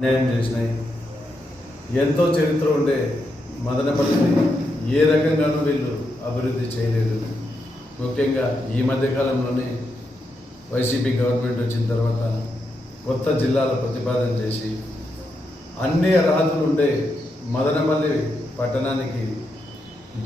అన్యాయం చేసినాయి ఎంతో చరిత్ర ఉండే మదనపల్లిని ఏ రకంగానూ వీళ్ళు అభివృద్ధి చేయలేదు. ముఖ్యంగా ఈ మధ్యకాలంలోనే వైసీపీ గవర్నమెంట్ వచ్చిన తర్వాత కొత్త జిల్లాల ప్రతిపాదన చేసి అన్ని అర్హతలు ఉండే మదనపల్లి పట్టణానికి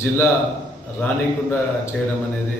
జిల్లా రానికుండా చేయడం అనేది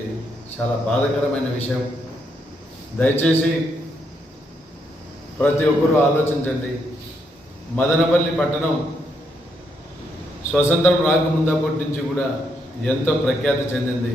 చాలా బాధకరమైన విషయం. దయచేసి ప్రతి ఒక్కరూ ఆలోచించండి. మదనపల్లి పట్టణం స్వతంత్రం రాకముందప్పటి నుంచి కూడా ఎంతో ప్రఖ్యాతి చెందింది.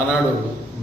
ఆనాడు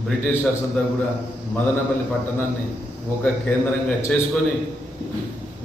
బ్రిటిషర్స్ అంతా కూడా మదనపల్లి పట్టణాన్ని ఒక కేంద్రంగా చేసుకొని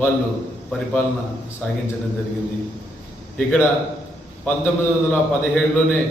వాళ్ళు పరిపాలన సాగించడం జరిగింది. ఇక్కడ పంతొమ్మిది వందల పదిహేడులోనే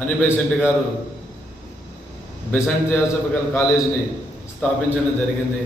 అనిబెసెంట్ గారు బెసెంట్ థియోసఫికల్ కాలేజీని స్థాపించడం జరిగింది.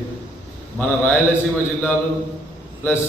మన రాయలసీమ జిల్లాలు ప్లస్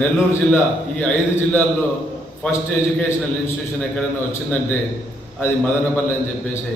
నెల్లూరు జిల్లా ఈ ఐదు జిల్లాల్లో ఫస్ట్ ఎడ్యుకేషనల్ ఇన్స్టిట్యూషన్ ఎక్కడైనా వచ్చిందంటే అది మదనపల్లి అని చెప్పేసి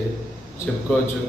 చెప్పుకోవచ్చు.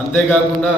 అంతేకాకుండా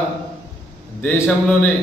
దేశంలోనే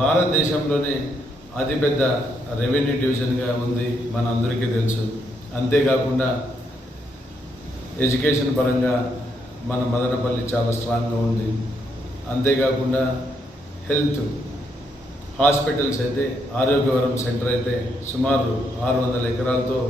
భారతదేశంలోనే అతిపెద్ద రెవెన్యూ డివిజన్గా ఉంది మన అందరికీ తెలుసు. అంతేకాకుండా ఎడ్యుకేషన్ పరంగా మన మదనపల్లి చాలా స్ట్రాంగ్గా ఉంది. అంతేకాకుండా హెల్త్ హాస్పిటల్స్ అయితే ఆరోగ్యవరం సెంటర్ అయితే సుమారు ఆరు వందల ఎకరాలతో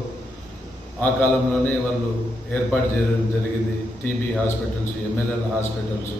ఆ కాలంలోనే వాళ్ళు ఏర్పాటు చేయడం జరిగింది. టీబీ హాస్పిటల్స్ ఎమ్మెల్యేల హాస్పిటల్స్.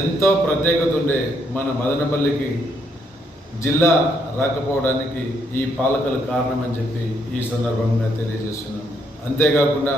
ఎంతో ప్రత్యేకత ఉండే మన మదనపల్లికి జిల్లా రాకపోవడానికి ఈ పాలకలు కారణమని చెప్పి ఈ సందర్భంగా తెలియజేస్తున్నాను. అంతేకాకుండా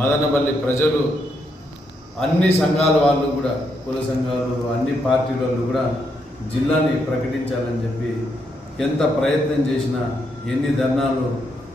మదనపల్లి ప్రజలు అన్ని సంఘాల వాళ్ళు కూడా కుల సంఘాలు అన్ని పార్టీల వాళ్ళు కూడా జిల్లాని ప్రకటించాలని చెప్పి ఎంత ప్రయత్నం చేసినా ఎన్ని ధర్నాలు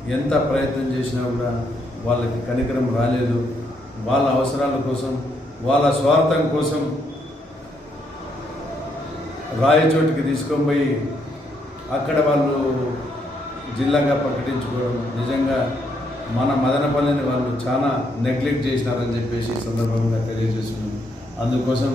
ఎంత ప్రయత్నం చేసినా కూడా వాళ్ళకి కనికరం రాలేదు. వాళ్ళ అవసరాల కోసం వాళ్ళ స్వార్థం కోసం రాయచోటికి తీసుకొని పోయి అక్కడ వాళ్ళు జిల్లాగా ప్రకటించుకోవడం నిజంగా మన మదనపల్లిని వాళ్ళు చాలా నెగ్లెక్ట్ చేసినారని చెప్పేసి సందర్భంగా తెలియజేస్తున్నాం అందుకోసం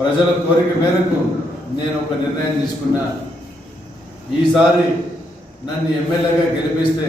ప్రజల కోరిక మేరకు నేను ఒక నిర్ణయం తీసుకున్నా. ఈసారి నన్ను ఎమ్మెల్యేగా గెలిపిస్తే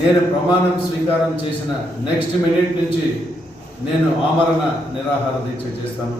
నేను ప్రమాణం స్వీకారం చేసిన నెక్స్ట్ మినిట్ నుంచి నేను ఆమరణ నిరాహార దీక్ష చేస్తాను.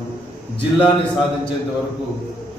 జిల్లాని సాధించేంత వరకు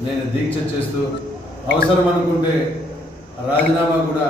నేను దీక్ష చేస్తూ అవసరం అనుకుంటే రాజీనామా కూడా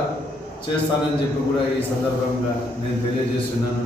చేస్తానని చెప్పి కూడా ఈ సందర్భంగా నేను తెలియజేస్తున్నాను.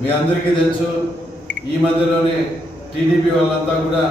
మీ అందరికీ తెలుసు ఈ మధ్యలోనే టీడీపీ వాళ్ళంతా కూడా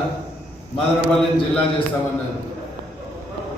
మదనపల్లిని జిల్లా చేస్తామన్నారు.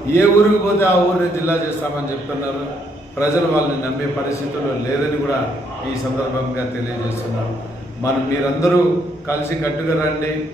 ఏ ఊరికి పోతే ఆ ఊరిని జిల్లా చేస్తామని చెప్తున్నారు. ప్రజలు వాళ్ళని నమ్మే పరిస్థితుల్లో లేదని కూడా ఈ సందర్భంగా తెలియజేస్తున్నారు. మనం మీరందరూ కలిసి కట్టుగా రండి.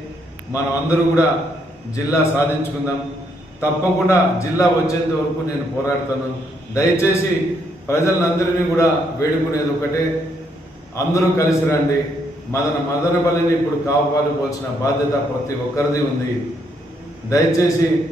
మనం అందరూ కూడా జిల్లా సాధించుకుందాం. తప్పకుండా జిల్లా వచ్చేంత వరకు నేను పోరాడతాను. దయచేసి ప్రజలందరినీ కూడా వేడుకునేది ఒకటే. అందరూ కలిసి రండి. మదన మదనపల్లిని ఇప్పుడు కాపాడుకోవాల్సిన బాధ్యత ప్రతి ఒక్కరిది ఉంది. దయచేసి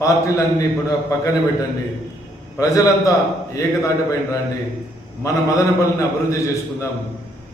పార్టీలన్నీ ఇప్పుడు పక్కన పెట్టండి. ప్రజలంతా ఏకతాటిపైన రండి. మన మదనపల్లిని అభివృద్ధి చేసుకుందాం.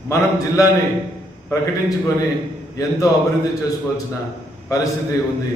మనం జిల్లాని ప్రకటించుకొని ఎంతో అభివృద్ధి చేసుకోవాల్సిన పరిస్థితి ఉంది.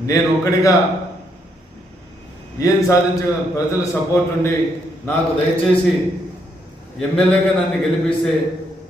నేను ఒక్కడిగా ఏం సాధించ ప్రజల సపోర్ట్ ఉండి నాకు దయచేసి ఎమ్మెల్యేగా నన్ను గెలిపిస్తే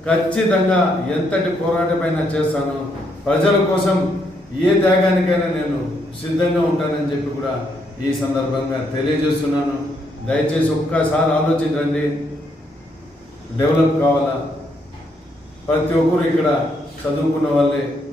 ఖచ్చితంగా ఎంతటి పోరాటమైనా చేస్తాను. ప్రజల కోసం ఏ త్యాగానికైనా నేను సిద్ధంగా ఉంటానని చెప్పి కూడా ఈ సందర్భంగా తెలియజేస్తున్నాను. దయచేసి ఒక్కసారి ఆలోచించండి. డెవలప్ కావాలా? ప్రతి ఒక్కరు ఇక్కడ చదువుకున్న వాళ్ళే.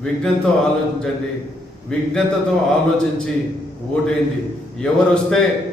విజ్ఞతతో ఆలోచించండి. విజ్ఞతతో ఆలోచించి ఓటేయండి. ఎవరు వస్తే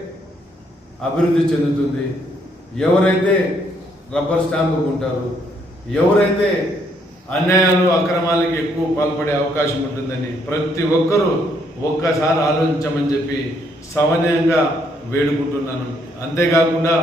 అభివృద్ధి చెందుతుంది. ఎవరైతే రబ్బర్ స్టాంపు ఉంటారు ఎవరైతే అన్యాయాలు అక్రమాలకి ఎక్కువ పాల్పడే అవకాశం ఉంటుందని ప్రతి ఒక్కరూ ఒక్కసారి ఆలోచించమని చెప్పి సవనీయంగా వేడుకుంటున్నాను. అంతేకాకుండా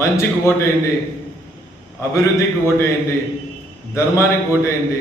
మంచికి ఓటేయండి అభివృద్ధికి ఓటేయండి ధర్మానికి ఓటేయండి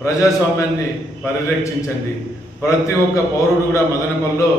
ప్రజాస్వామ్యాన్ని పరిరక్షించండి. ప్రతి ఒక్క పౌరుడు కూడా మదనపల్లిలో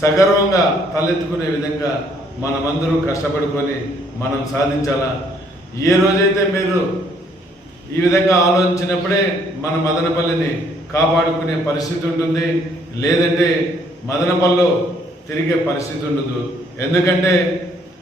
సగర్వంగా తలెత్తుకునే విధంగా మనమందరూ కష్టపడుకొని మనం సాధించాలా? ఏ రోజైతే మీరు ఈ విధంగా ఆలోచించినప్పుడే మన మదనపల్లిని కాపాడుకునే పరిస్థితి ఉంటుంది లేదంటే మదనపల్లిలో తిరిగే పరిస్థితి ఉండదు. ఎందుకంటే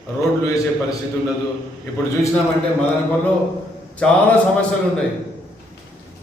రోడ్లు వేసే పరిస్థితి ఉండదు. ఇప్పుడు చూసినామంటే మదనపల్లిలో చాలా సమస్యలు ఉన్నాయి.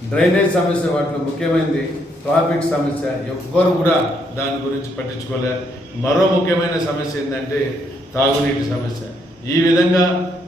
డ్రైనేజ్ సమస్య వాటిలో ముఖ్యమైనది ట్రాఫిక్ సమస్య. ఎవ్వరు కూడా దాని గురించి పట్టించుకోలే. మరో ముఖ్యమైన సమస్య ఏంటంటే తాగునీటి సమస్య. ఈ విధంగా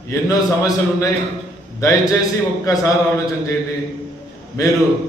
ఎన్నో సమస్యలు ఉన్నాయి దయచేసి ఒక్కసారి ఆలోచన చేయండి. మీరు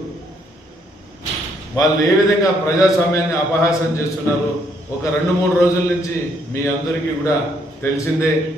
వాళ్ళు ఏ విధంగా ప్రజాస్వామ్యాన్ని అపహాసం చేస్తున్నారు ఒక రెండు మూడు రోజుల నుంచి మీ అందరికీ కూడా తెలిసిందే.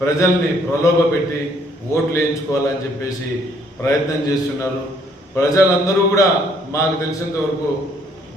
ప్రజల్ని ప్రలోభ పెట్టి ఓట్లు వేయించుకోవాలని చెప్పేసి ప్రయత్నం చేస్తున్నారు. ప్రజలందరూ కూడా మాకు తెలిసినంత వరకు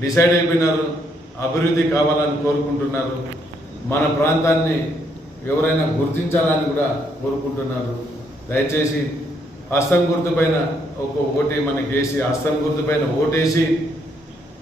డిసైడ్ అయిపోయినారు. అభివృద్ధి కావాలని కోరుకుంటున్నారు. మన ప్రాంతాన్ని ఎవరైనా గుర్తించాలని కూడా కోరుకుంటున్నారు. దయచేసి హస్తం గుర్తుపైన ఒక ఓటే మనకి వేసి హస్తం గుర్తుపైన ఓటేసి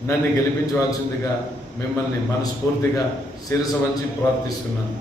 నన్ను గెలిపించవలసిందిగా మిమ్మల్ని మనస్ఫూర్తిగా శిరస వంచి ప్రార్థిస్తున్నాను.